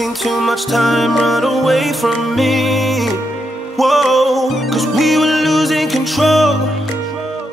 seen too much time run away from me. Whoa, cause we were losing control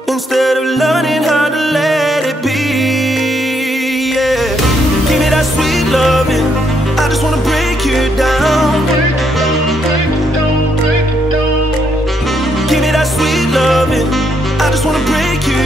instead of learning how to let it be. Yeah, give me that sweet loving. I just wanna break you down. Give me that sweet loving. I just wanna break you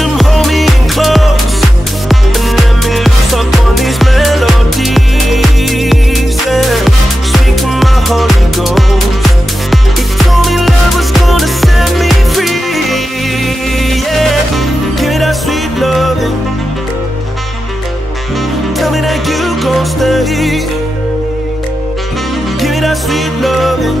sweet loving.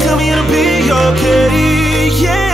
Tell me it'll be okay. Yeah.